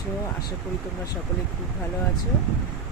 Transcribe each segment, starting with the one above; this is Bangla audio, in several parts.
আছো? আশা করি তোমরা সকলে খুব ভালো আছো।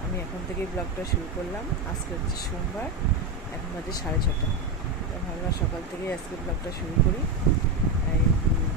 আমি এখন থেকে ব্লগটা শুরু করলাম। আজকে হচ্ছে সোমবার, এখন বাজে সাড়ে ছটা ভাবলাম সকাল থেকে আজকে ব্লগটা শুরু করি।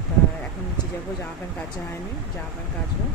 তা এখন নিচে যাব জামা প্যান্ট কাচা হয়নি, জামা প্যান্ট কাচবো।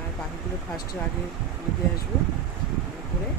আর পাখিগুলো ফার্স্ট আগে দিয়ে আসব করে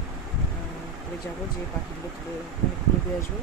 করে যাব যে পাখিগুলো তুলে মানে তুলে দিয়ে আসব।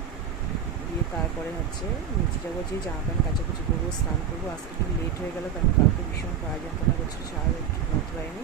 দিয়ে তারপরে হচ্ছে নিচে যাব যে জামা প্যান্ট কাচাকুচি স্নান করব। আজকে একটু লেট হয়ে গেলো, কারণ কালকে ভীষণ পা যন্ত্রণা করছিল সারা একটু ঘুমোতে পারিনি।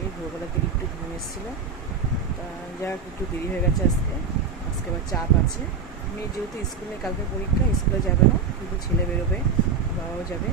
এই ভোরবেলা থেকে একটু ঘুম এসেছিল। তা যাক, একটু দেরি হয়ে গেছে আজকে। আজকে আবার চাপ আছে। মেয়ে যেহেতু স্কুলে কালকে পরীক্ষা, স্কুলে যাবে না, কিন্তু ছেলে বেরোবে, বাবাও যাবে।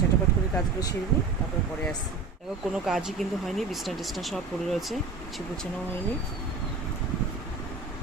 ঝটাপট করে কাজগুলো সেরে নিই, তারপর পরে আসছি। দেখো, কোনো কাজই কিন্তু হয়নি, বিছনা টিছনা সব পড়ে রয়েছে, কিছু গুছানো হয়নি।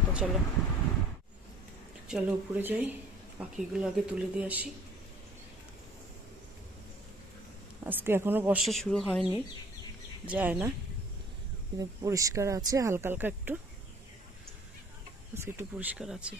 তো চলো। চলো, উপরে যাই, পাখিগুলো আগে তুলে দিয়ে আসি। আজকে এখনও বর্ষা শুরু হয়নি, যায় না। কিন্তু পরিষ্কার আছে, হালকা হালকা একটু। আজকে একটু পরিষ্কার আছে।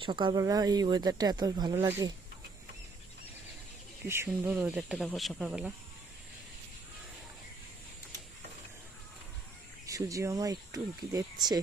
সকালবেলা এই ওয়েদারটা এত ভালো লাগে। কি সুন্দর ওয়েদারটা দেখো সকালবেলা। সুজি মামা একটু উঁকি দিচ্ছে।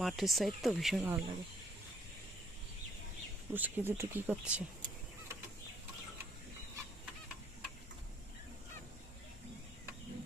মাঠের সাইড তো ভীষণ ভালো লাগে। উস্কি দুটো কি করছে?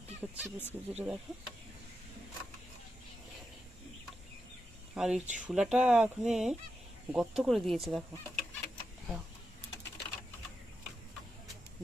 কি করছে দুটো দেখো। আর এই চুলাটা ওখানে গর্ত করে দিয়েছে, দেখো।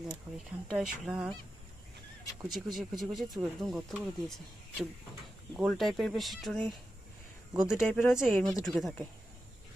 দেখো, এখানটায় শোলা কুচি কুচি কুচি কুচি একদম গর্ত করে দিয়েছে। গোল টাইপের বেশ একটুখানি গদি টাইপের হয়েছে, এর মধ্যে ঢুকে থাকে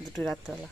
দুটো রাত্রেবেলা।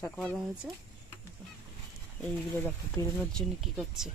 সকালবেলা হয়েছে? এইগুলো দেখো, বেরোনোর জন্য কি করছে?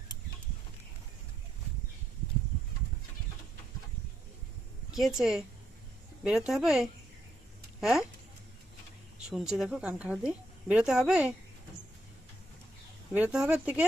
কি হয়েছে? বেরোতে হবে? হ্যাঁ? শুনছে দেখো, কান খারাপ দিয়ে। বেরোতে হবে? বেরোতে হবে থেকে?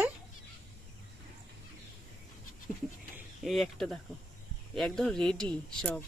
এই একটা দেখো। একদম রেডি সব।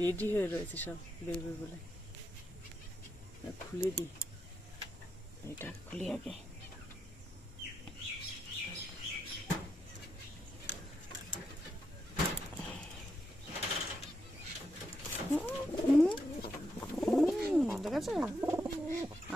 রেডি হয়ে রয়েছে সব বেরোবে বলে খুলে দিই। এটা খুলি আগে।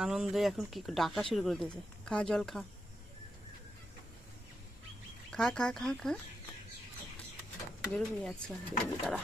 আনন্দে এখন কি ডাকা শুরু করে দিয়েছে। খা, জল খা। খা খা খা খা। বেরোবি আচ্ছা বেরোবি তারা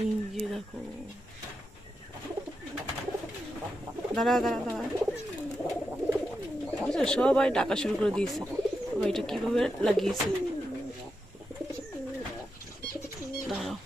এই যে দেখো। দাঁড়া দাঁড়া দাঁড়া। বুঝছ সবাই ডাকা শুরু করে দিয়েছে। এটা কীভাবে লাগিয়েছে? দাঁড়াও।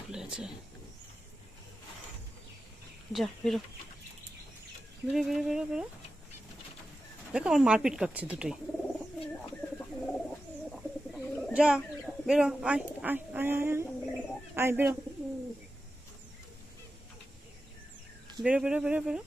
খুলেছে যা, বেরো। বেরো বেরো বেরো বেরো। দেখো, আমার মারপিট কাটছে দুটোই। যা, বেরো, আয় আয় আয় আয় আয় বেরো। বেরো বেরো বেরো বেরো।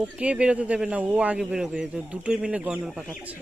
ওকে বেরোতে দেবে না, ও আগে বেরোবে, তো দুটোই মিলে গন্ডল পাকাচ্ছে।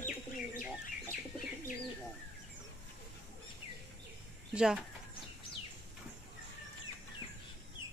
যা।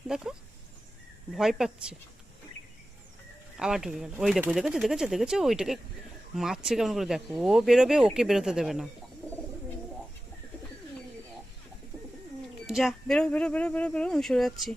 দেখো, ভয় পাচ্ছে। আবার ঢুকে গেল। ওই দেখো দেখেছ দেখেছ দেখেছ? ওইটাকে মারছে কেমন করে দেখো। ও বেরোবে, ওকে বেরোতে দেবে না। যা, বেরো বেরো বেরো বেরো বেরো, আমি সরে যাচ্ছি।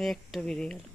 এই একটা বেরিয়ে গেল।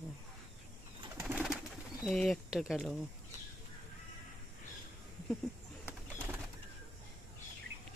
এই একটা গেল।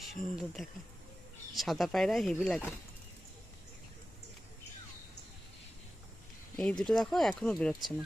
সুন্দর দেখা। সাদা পায়রা, হেভি লাগে। এই দুটো দেখো, এখনও বেরোচ্ছে না।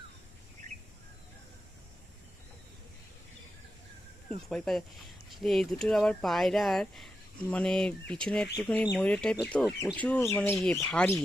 ভয় পায়। আসলে এই দুটোর আবার পায়রার মানে পিছনে একটুখানি ময়ূরের টাইপের তো প্রচুর মানে ইয়ে ভারী।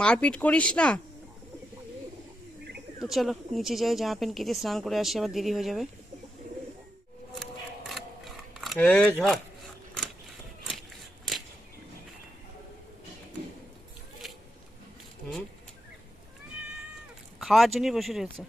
মারপিট করিস না। তো চলো, নিচে যাই, জামা প্যান্ট কেটে স্নান করে আসি, আবার দেরি হয়ে যাবে। ঝড়। খাওয়ার জন্যই বসে রয়েছে।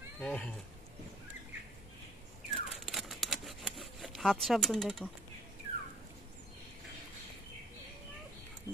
হাত সাবধান দেখো।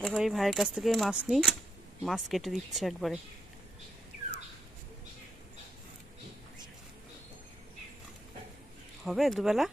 দেখো, এই ভাইয়ের কাছ থেকে মাছ নিই। মাছ কেটে দিচ্ছে একবারে। হবে দুবেলা?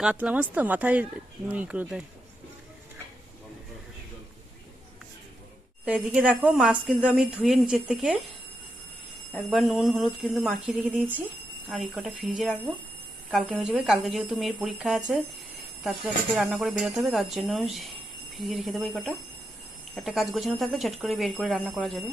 কাতলা মাছ তো মাথায় করে দেয়। এদিকে দেখো, মাছ কিন্তু আমি ধুয়ে নিচের থেকে একবার নুন, হলুদ কিন্তু মাখিয়ে রেখে দিয়েছি। আর এই কটা ফ্রিজে রাখব। কালকে হয়ে যাবে। কালকে যেহেতু মেয়ের পরীক্ষা আছে তারপরে একটু রান্না করে বেরোতে হবে, তার জন্য ফ্রিজে রেখে দেবো এই কটা। একটা কাজ গোছানো থাকলে ঝট করে বের করে রান্না করা যাবে।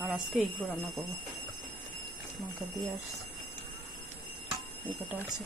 আর আজকে এইগুলো রান্না করব। মাথা দিয়ে আর এই কটা আছে।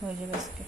হয়ে যাবে আজকে।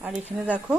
আর এখানে দেখো,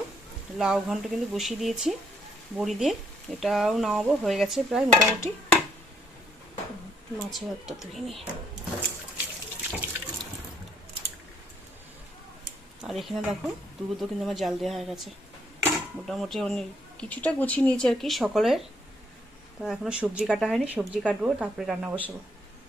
লাউ ঘন্ট কিন্তু বসিয়ে দিয়েছি। বড়ি দিয়ে। এটাও নামাবো, হয়ে গেছে প্রায় মোটামুটি। মাছের হাতটা তুলে নি আর এখানে দেখো দুধও কিন্তু আমার জাল দেওয়া হয়ে গেছে। মোটামুটি অনেক কিছুটা গুছিয়ে নিয়েছি আর কি সকালের। তা এখনও সবজি কাটা হয়নি, সবজি কাটবো, তারপরে রান্না বসাবো।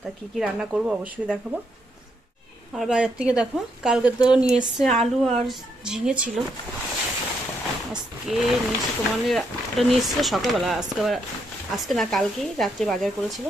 তা কি কি রান্না করব অবশ্যই দেখাবো। আর বাজার থেকে দেখো, কালকে তো নিয়ে এসছে আলু আর ঝিঙে ছিল। আজকে নিয়েছি তোমার ওটা নিয়ে এসেছিল সকালবেলা, আজকে আজকে না, কালকেই রাত্রে বাজার করেছিল।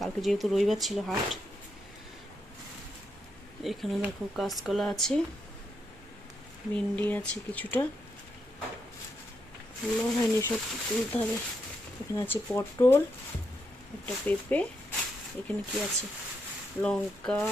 কালকে যেহেতু রবিবার ছিল হাট। এখানে দেখো কাঁচকলা আছে, ভিন্ডি আছে কিছুটা। ফুলও হয়নি, সব তুলতে হবে। এখানে আছে পটল, একটা পেঁপে, এখানে কি আছে? লঙ্কা,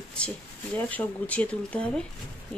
উচ্ছে। যাক, সব গুছিয়ে তুলতে হবে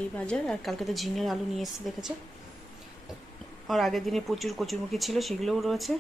এই বাজার। আর কালকে তো ঝিঙের আলু নিয়ে এসেছে, দেখেছে? আর আগের দিনে প্রচুর কচুরমুখী ছিল, সেগুলোও রয়েছে।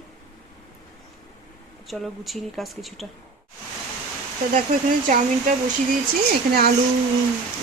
চলো গুছিয়ে নিই কাজ কিছুটা। তো দেখো, এখানে চাউমিনটা বসিয়ে দিয়েছি। এখানে আলু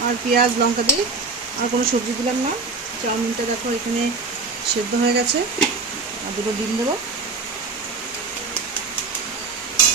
আর পেঁয়াজ, লঙ্কা দিয়ে। আর কোনো সবজি দিলাম না। চাউমিনটা দেখো, এখানে সেদ্ধ হয়ে গেছে। আর দুটো ডিম দেবো।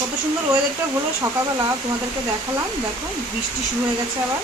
কত সুন্দর ওয়েদারটা হলো সকালবেলা, তোমাদেরকে দেখালাম। দেখো, বৃষ্টি শুরু হয়ে গেছে আবার।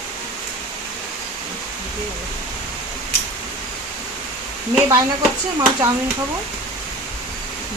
মেয়ে বায়না করছে, মা চাউমিন খাব।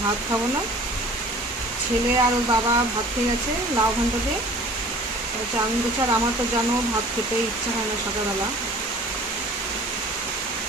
ভাত খাব না। ছেলে আর ওর বাবা ভাত খেয়ে গেছে, লাউ ঘণ্টা দিয়ে। চাউমিন করছে আর আমার তো জানো, ভাত খেতে ইচ্ছা হয় না সকালবেলা।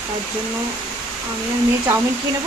তার জন্য আমি আর মেয়ে চাউমিন খেয়ে নেব।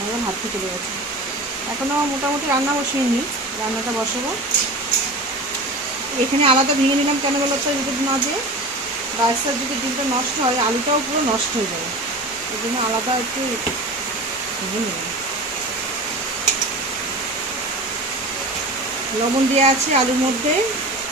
আমরা ভাত খেতে চলে গেছে। এখনও মোটামুটি রান্না বসিয়ে নি রান্নাটা বসাবো। এখানে আলাদা ভেঙে নিলাম কেন বলো তো যদি না দিয়ে। রাস্তার যদি ডিমটা নষ্ট হয়, আলুটাও পুরো নষ্ট হয়ে যাবে। এই জন্য আলাদা একটু ভেঙে নিলাম। লবণ দেওয়া আছে আলুর মধ্যে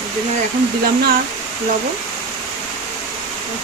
ওই জন্য এখন দিলাম না আর লবণ।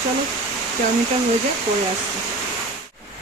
চলো, চাউমিনটা হয়ে যায় করে আসছে।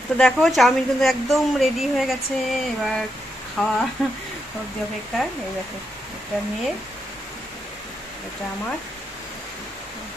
তো দেখো, চাউমিন কিন্তু একদম রেডি হয়ে গেছে। এবার খাওয়া অপেক্ষার এই দেখো এটা মেয়ে, এটা আমার।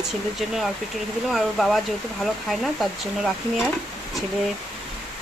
ছেলের জন্য অল্প একটু রেখে দিলাম। আর ওর বাবা যেহেতু ভালো খায় না, তার জন্য রাখিনি আর। ছেলে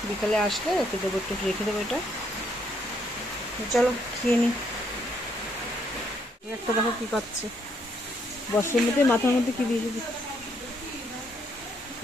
বিকালে আসলে ওকে দেবো, একটু রেখে দেবো এটা। চলো, খেয়ে নিই একটা দেখো কী করছে। বসের মধ্যে, মাথার মধ্যে কি দিয়ে দিবি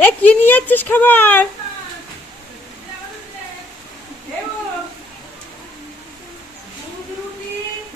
এ, কী নিয়ে যাচ্ছিস খাবার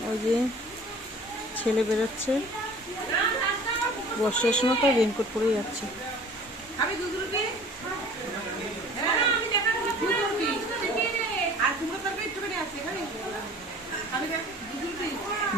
ওই যে ছেলে বেরোচ্ছে। বর্ষার সময় তো রেনকোট পরেই যাচ্ছে।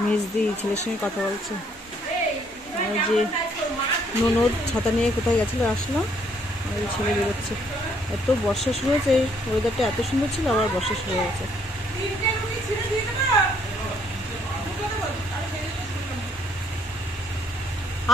মেজ দি ছেলের সঙ্গে কথা বলছে। আর যে ননদ ছাতা নিয়ে কোথায় গেছিল আসলো। আর ছেলে বেরোচ্ছে। এত বর্ষা শুরু হয়েছে ওয়েদারটা এত সুন্দর ছিল আবার বর্ষা শুরু হয়ে গেছে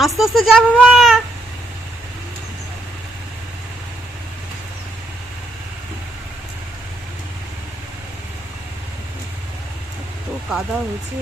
আস্তে আস্তে যা বাবা। কাদা হয়েছে।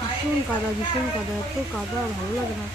ভীষণ কাদা ভীষণ কাদা, এত কাদা ভালো লাগে না।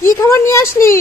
কি খাবার নিয়ে আসলি?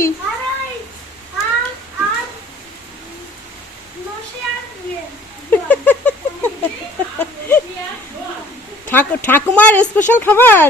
ঠাকুমার স্পেশাল খাবার?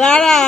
দাঁড়া।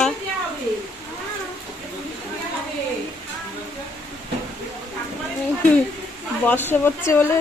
বর্ষা পড়ছে বলে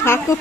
ঠাকুর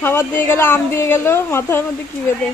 খাবার দিয়ে গেল, আম দিয়ে গেল, মাথার মধ্যে কি বেঁধে।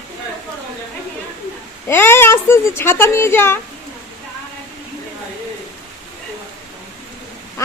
এই, আস্তে আস্তে, ছাতা নিয়ে যা।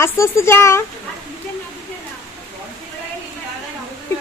আস্তে আস্তে যা।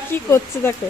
কি করছে দেখো।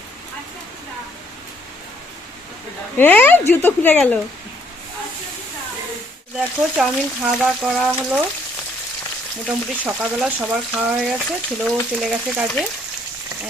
এ জুতো খুলে গেল। দেখো, চাউমিন খাওয়া দাওয়া করা হলো। মোটামুটি সকালবেলা সবার খাওয়া হয়ে গেছে, ছেলেও চলে গেছে কাজে।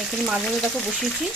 এখানে মাঝে মাঝে দেখো বসিয়েছি।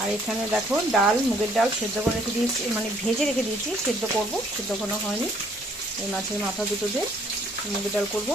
আর এখানে দেখো ডাল, মুগের ডাল সেদ্ধ করে রেখে দিয়েছি মানে ভেজে রেখে দিয়েছি, সেদ্ধ করব, সেদ্ধ কোনো হয়নি। এই মাছের মাথা দুটো দিয়ে মুগের ডাল করব।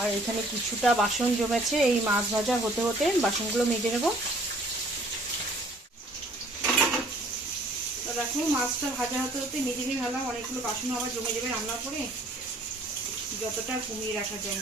আর এখানে কিছুটা বাসন জমেছে, এই মাছ ভাজা হতে হতে বাসনগুলো মেজে নেব। দেখো মাছটা ভাজা হতে হতে নিয়ে ভাবলাম অনেকগুলো বাসনও আবার জমে যাবে রান্না করে যতটা কমিয়ে রাখা যায়।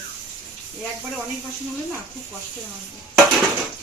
একবারে অনেক বাসন হলে না খুব কষ্টের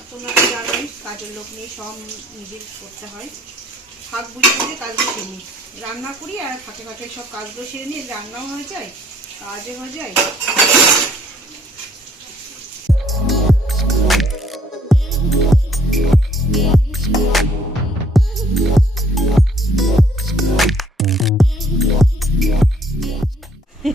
আর তোমরা তো জানোই, কাজের লোক নেই, সব নিজের করতে হয়। ফাঁক বুঝে বুঝে কাজগুলো সেরে নিই। রান্না করি আর ফাঁকে ফাঁকে সব কাজগুলো সেরে নিয়ে রান্নাও হয়ে যায়, কাজও হয়ে যায়।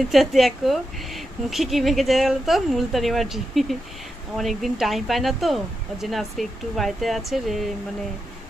এটা দেখো, মুখে কি মেখে চলে গেল তো? মুলতানি মাটি। অনেকদিন টাইম পায় না তো, ওর জন্য আজকে একটু বাড়িতে আছে রে মানে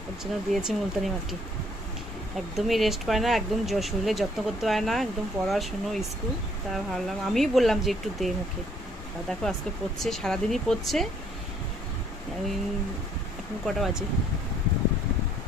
ওর জন্য দিয়েছি মুলতানি মাটি। একদমই রেস্ট পায় না, একদম শরীরে যত্ন করতে পারে না, একদম পড়াশুনো স্কুল তা ভাবলাম, আমিই বললাম যে একটু দে মুখে। তা দেখো, আজকে পড়ছে, সারাদিনই পড়ছে। আমি এখন কটা বাজে?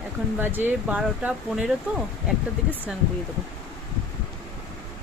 এখন বাজে বারোটা পনেরো তো, একটার দিকে স্নান করিয়ে দেবো।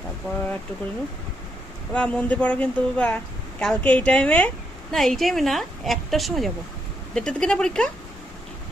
তারপর একটু করে বাবা, মন্দির পড়ো কিন্তু, বাবা, কালকে এই টাইমে না, এই টাইমে না, একটার সময় যাব। দেড়টার থেকে না পরীক্ষা?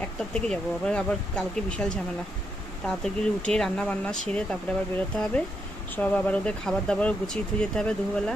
একটার থেকে যাব, আবার আবার কালকে বিশাল ঝামেলা। তাড়াতাড়ি উঠে রান্না বান্না সেরে তারপরে আবার বেরোতে হবে। সব আবার ওদের খাবার দাবারও গুছিয়ে থুয়ে যেতে হবে দুপুরবেলা।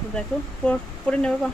তো দেখো, পড়ে নেবে বা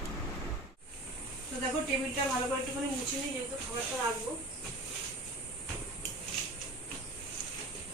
দেখো, টেবিলটা ভালো করে একটুখানি মুছে নিই যেহেতু খাবারটা রাখব।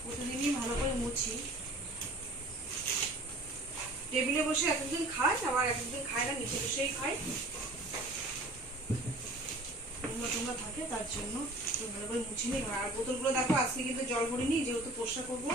প্রতিদিনই ভালো করে মুছি। টেবিলে বসে এক একদিন খায়, আবার এক একদিন খায় না, নিচে বসেই খায়। তোমরা থাকে, তার জন্য ভালো করে আর বোতলগুলো দেখো, আজকে কিন্তু জল ভরিনি, যেহেতু পোষা করব।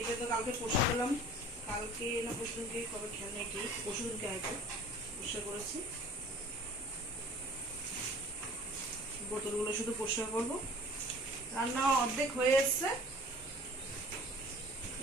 এটা তো কালকে পোষা করলাম। কালকে না পরশুদিনকে, কবে খেয়াল নেই ঠিক পরশু দিনকে হয়তো পোষা করেছি। বোতলগুলো শুধু পরিষ্কার করব। রান্না অর্ধেক হয়ে এসছে।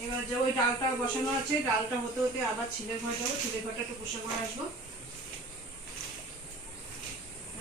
এবার যে ওই ডালটা বসানো আছে, ডালটা হতে হতে আবার ছেলে ঘর যাব ছেলে ঘরটা একটু পোষা করে আসব।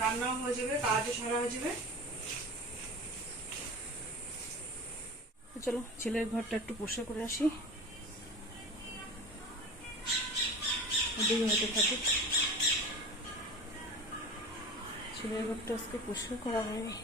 রান্নাও হয়ে যাবে, কাজও সারা হয়ে যাবে। চলো, ছেলের ঘরটা একটু পোষা করে আসি। দুই হতে থাকুক। ছেলের ঘরটা আজকে পোষা করা হয়নি।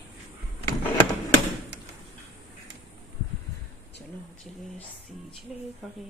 চলো চলে এসছি ছেলে ঘরে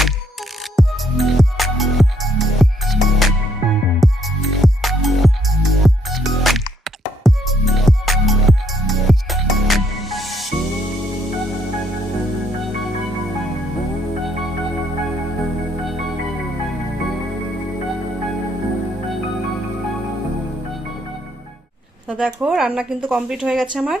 তো দেখো, রান্না কিন্তু কমপ্লিট হয়ে গেছে আমার।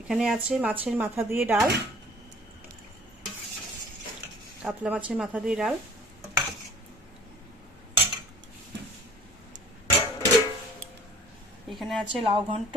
এখানে আছে মাছের মাথা দিয়ে ডাল। কাতলা মাছের মাথা দিয়ে ডাল। এখানে আছে লাউ ঘন্ট।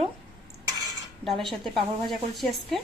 ডালের সাথে পাঁপড় ভাজা করেছি আজকে।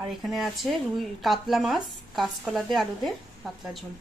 আর এখানে আছে রুই, কাতলা মাছ, কাঁচকলা দিয়ে আলু দিয়ে পাতলা ঝোল।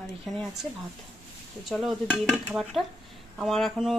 আর এখানে আছে ভাত। তো চলো ওদের দিয়ে দিই খাবারটা। আমার এখনও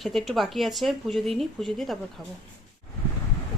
খেতে একটু বাকি আছে। পুজো দিইনি, পুজো দিয়ে তারপর খাব।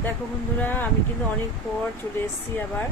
দেখো বন্ধুরা, আমি কিন্তু অনেক পর চলে এসেছি আবার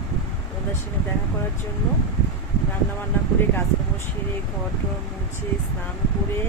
ওদের সঙ্গে দেখা করার জন্য। রান্না বান্না করে, কাজকর্ম সেরে ঘর টর মুছে, স্নান করে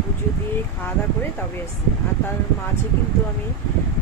পুজো দিয়ে খাওয়া দাওয়া করে তবে এসেছি। আর তার মাঝে কিন্তু আমি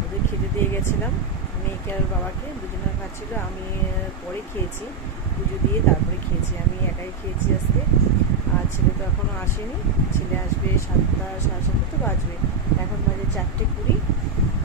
ওদের খেতে দিয়ে গেছিলাম। মেয়েকে আর বাবাকে, দুজনের খাচ্ছিল আমি পরে খেয়েছি। পুজো দিয়ে তারপরে খেয়েছি। আমি একাই খেয়েছি আজকে। আর ছেলে তো এখনও আসেনি। ছেলে আসবে সাতটা সাড়ে সাতটা তো বাজবে। এখন বাজে চারটে কুড়ি।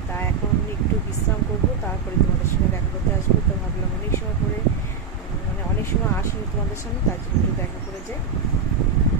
তা এখন একটু বিশ্রাম করব তারপরে তোমাদের সঙ্গে দেখা করতে আসব। তো ভাবলাম অনেক সময় উম, মানে অনেক সময় আসেনি তোমাদের সঙ্গে তার জন্য একটু দেখা করে যাই।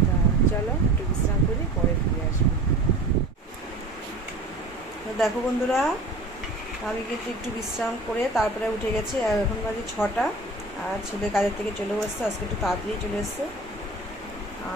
তা চলো একটু বিশ্রাম করি পরে ফিরে আসব। দেখো বন্ধুরা আমি কিন্তু একটু বিশ্রাম করে তারপরে উঠে গেছি। এখন বাজে ছটা। আর ছেলে কাজের থেকে চলে এসছে আজকে একটু তাড়াতাড়ি চলে এসছে।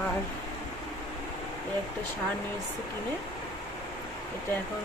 আর একটা সার নিয়ে এসছে কিনে। এটা এখন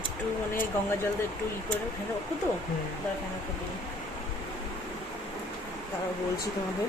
একটু মানে গঙ্গা জল দিয়ে একটু ই করে ফেলে ওকে তো দরকার ফেনা করে তারা বলছি তোমাদের।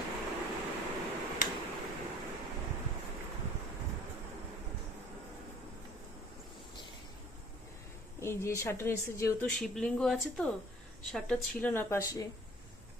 এই যে শার্টটা নিয়ে এসেছে যেহেতু শিবলিঙ্গ আছে তো শার্টটা ছিল না পাশে।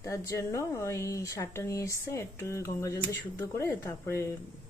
তার জন্য ওই শার্টটা নিয়ে এসছে, একটু গঙ্গা জল দিয়ে শুদ্ধ করে তারপরে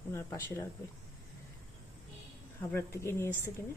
ওনার পাশে রাখবে। হাবড়ার থেকে নিয়ে এসছে কিনে।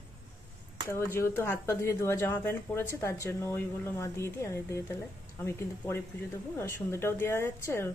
তা যেহেতু হাত পা ধুয়ে ধোয়া জামা প্যান্ট পরেছে, তার জন্য ওই বলল, মা, দিয়ে দিই, আমি দিয়ে তাহলে আমি কিন্তু পরে পুজো দেবো, আর সন্ধ্যেটাও দেওয়া যাচ্ছে, আর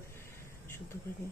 শুদ্ধ করে দিই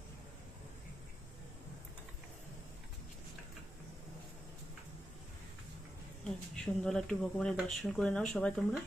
সন্ধ্যাবেলা একটু ভগবানের দর্শন করে নাও সবাই তোমরা।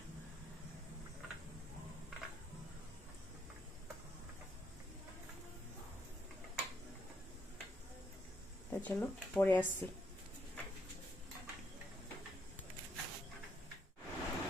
চলো পরে আসছি।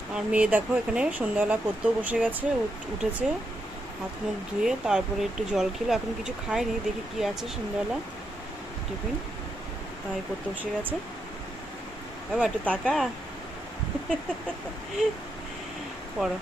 আর মেয়ে দেখো এখানে সন্ধ্যাবেলা পড়তেও বসে গেছে, উঠ- উঠেছে, হাত মুখ ধুয়ে তারপরে একটু জল খেলো, এখন কিছু খায়নি, দেখি কি আছে সন্ধ্যাবেলা, টিফিন, তাই পড়তে বসে গেছে। বাবা, একটু তাকা। পড়ো।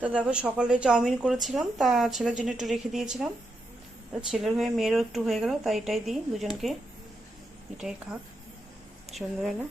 তো দেখো সকালে চাউমিন করেছিলাম, তা ছেলের জন্য একটু রেখে দিয়েছিলাম। ছেলের হয়ে, মেয়েরও একটু হয়ে গেল, তাই এটাই দিই দুজনকে। এটাই খাক। সন্ধ্যাবেলা।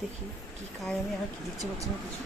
দেখি কি খাই আমি, আর কি দিচ্ছে বলছি না কিছু।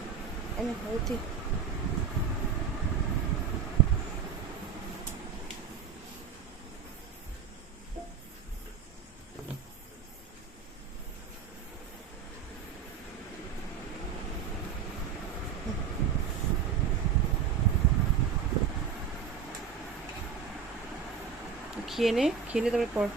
এনে হয়েছে খেয়ে নে খেয়ে নে তবে পর।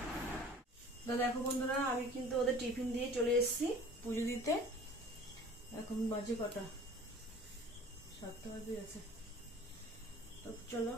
তো দেখো বন্ধুরা, আমি কিন্তু ওদের টিফিন দিয়ে চলে এসেছি পুজো দিতে। এখন বাজে কটা? সাতটা বাজে গেছে তো চলো,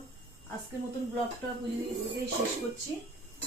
আজকের মতন ব্লগটা পুজো দিয়ে শেষ করছি।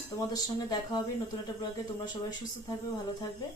তোমাদের সঙ্গে দেখা হবে নতুন একটা ব্লগে। তোমরা সবাই সুস্থ থাকবে, ভালো থাকবে।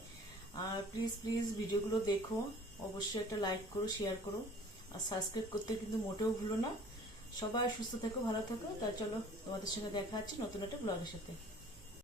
আর প্লিজ প্লিজ ভিডিওগুলো দেখো। অবশ্যই একটা লাইক করো শেয়ার করো। আর সাবস্ক্রাইব করতে কিন্তু মোটেও ভুলো না। সবাই সুস্থ থেকো, ভালো থাকো। তার চলো তোমাদের সঙ্গে দেখা হচ্ছে নতুন একটা ব্লগের সাথে।